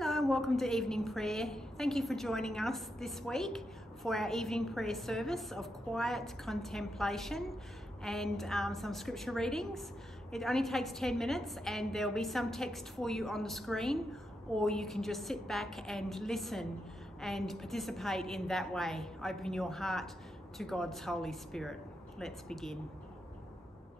Hello and welcome to evening prayer. Thank you for joining us this week for our evening prayer service of quiet contemplation and um, some scripture readings. It only takes 10 minutes and there'll be some text for you on the screen or you can just sit back and listen and participate in that way. Open your heart to God's Holy Spirit. Let's begin.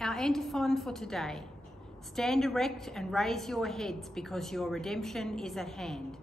Our antiphon for today Stand erect and raise your heads because your redemption is at hand.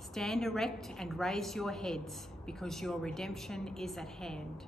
Stand erect and raise your heads because your redemption is at hand.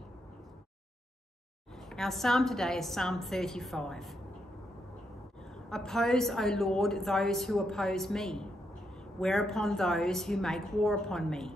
Our psalm today is Psalm 35. Oppose, O Lord, those who oppose me, whereupon those who make war upon me.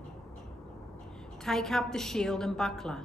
Take up the shield and buckler,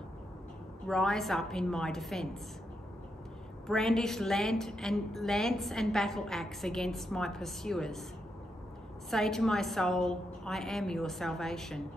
rise up in my defence brandish lance and, lance and battle axe against my pursuers. Say to my soul, I am your salvation.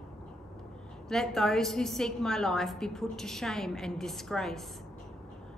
Let those who seek my life be put to shame and disgrace.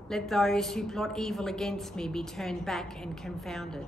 Let those who plot evil against me be turned back and confounded.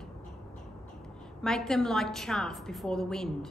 Make them like chaff before the wind,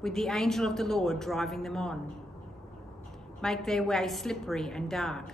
with the angel of the Lord driving them on. Make their way slippery and dark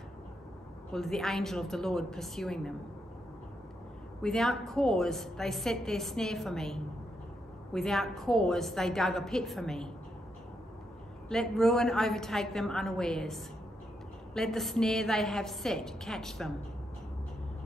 was the angel of the Lord pursuing them. Without cause, they set their snare for me. Without cause, they dug a pit for me. Let ruin overtake them unawares. Let the snare they have set catch them.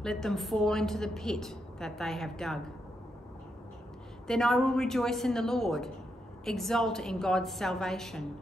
Let them fall into the pit that they have dug. Then I will rejoice in the Lord, exult in God's salvation.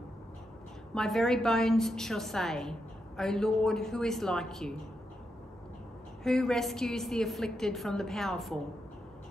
My very bones shall say, O Lord, who is like you? Who rescues the afflicted from the powerful,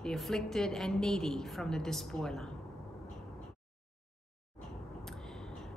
the afflicted and needy from the despoiler?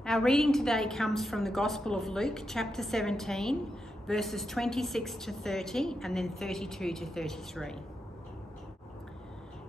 Our reading today comes from the Gospel of Luke, chapter 17, verses 26 to 30, and then 32 to 33.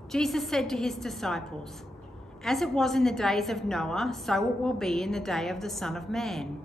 Jesus said to his disciples, As it was in the days of Noah, so it will be in the day of the Son of Man.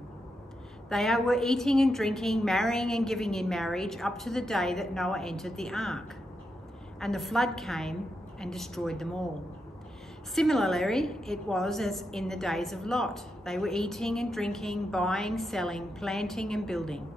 They were eating and drinking, marrying and giving in marriage up to the day that Noah entered the ark. And the flood came and destroyed them all. Similarly, it was as in the days of Lot. They were eating and drinking, buying, selling, planting and building.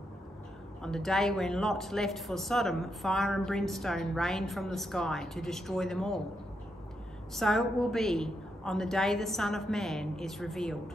On the day when Lot left for Sodom, fire and brimstone rained from the sky to destroy them all. So it will be on the day the Son of Man is revealed.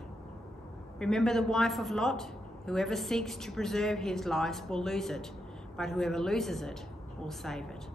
Remember the wife of Lot? Whoever seeks to preserve his life will lose it, but whoever loses it will save it.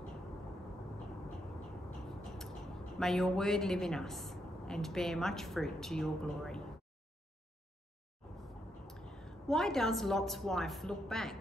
May your word live in us and bear much fruit to your glory. Why does Lot's wife look back?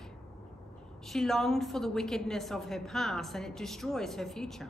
She longed for the wickedness of her past and it destroys her future.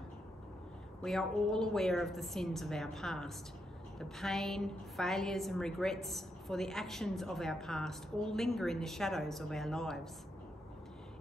We are all aware of the sins of our past, the pain, failures and regrets for the actions of our past all linger in the shadows of our lives.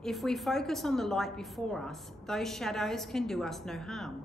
If we focus on the light before us, those shadows can do us no harm.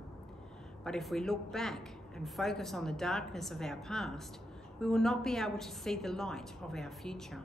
But if we look back and focus on the darkness of our past, we will not be able to see the light of our future.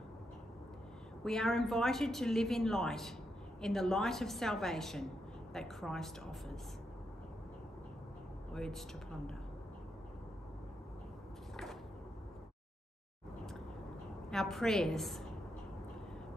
We are invited to live in light, in the light of salvation that Christ offers. Words to ponder. Our prayers.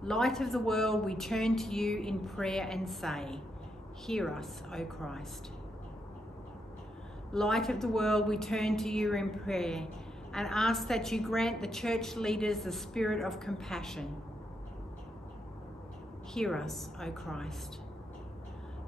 Light of the world, we turn to you in prayer and say, Hear us, O Christ. Light of the world, we turn to you in prayer and ask that you grant the church leaders the spirit of compassion. Hear us, O Christ.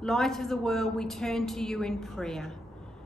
Light of the world, we turn to you in prayer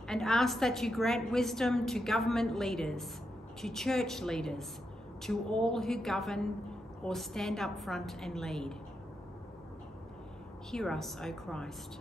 and ask that you grant wisdom to government leaders, to church leaders, to all who govern or stand up front and lead. Hear us, O Christ.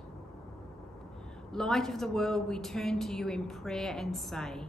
Light of the world, we turn to you in prayer and say,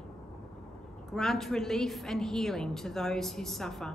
Grant relief and healing to those who suffer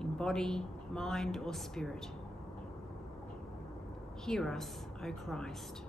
in body, mind, or spirit. Hear us, O Christ.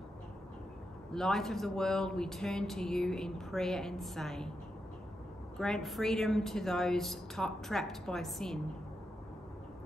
Light of the world, we turn to you in prayer and say, Grant freedom to those trapped by sin.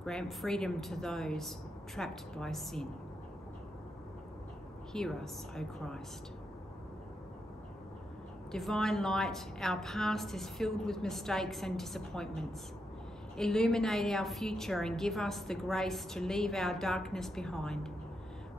Grant freedom to those trapped by sin. Hear us, O Christ. Divine light, our past is filled with mistakes and disappointments. Illuminate our future and give us the grace to leave our darkness behind.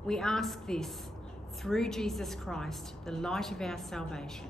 We ask this through Jesus Christ, the light of our salvation.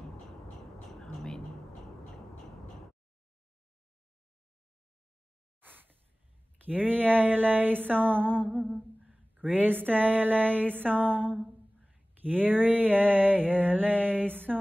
Amen. Kyrie eleison, Christe eleison, Kyrie eleison.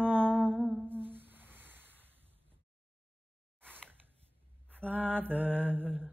Father,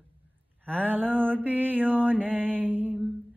hallowed be your name.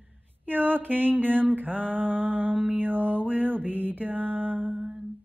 Your kingdom come, your will be done,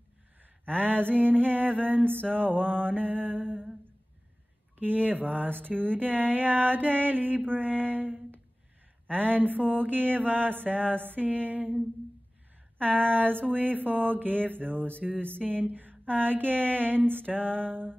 as in heaven, so on earth. Give us today our daily bread, and forgive us our sin, as we forgive those who sin against us.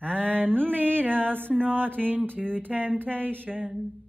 And lead us not into temptation,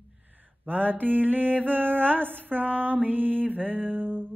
but deliver us from evil.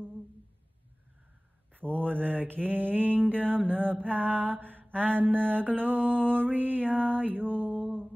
For the kingdom, the power, and the glory are yours,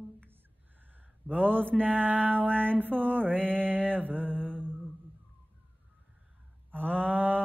both now and forever. Amen.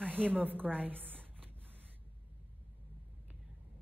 A hymn of grace.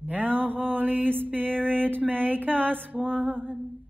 Now, Holy Spirit, make us one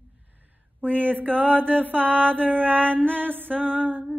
with God the Father and the Son.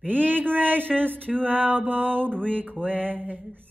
Be gracious to our bold request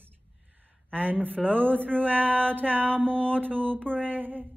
and flow throughout our mortal breast.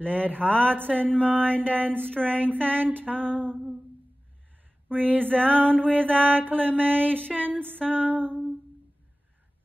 Let hearts and mind and strength and tongue resound with acclamation sung.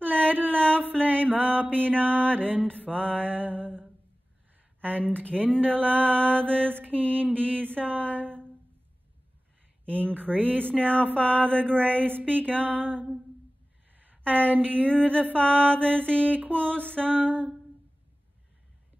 Let love flame up in ardent fire and kindle others' keen desire. Increase now, Father, grace begun, and you, the Father's equal Son,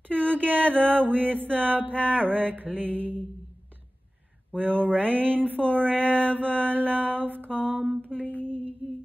together with the Paraclete, will reign forever, love complete.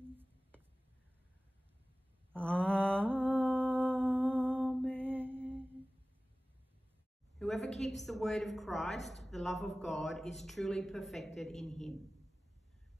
Whoever keeps the word of Christ, the love of God, is truly perfected in him.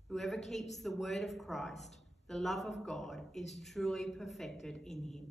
Whoever keeps the word of Christ, the love of God, is truly perfected in him.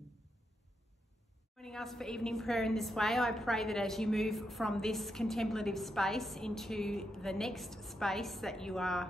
Joining us for evening prayer in this way, I pray that as you move from this contemplative space into the next space, that you are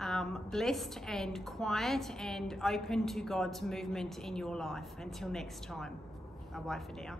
um, blessed and quiet and open to God's movement in your life. Until next time, bye bye for now.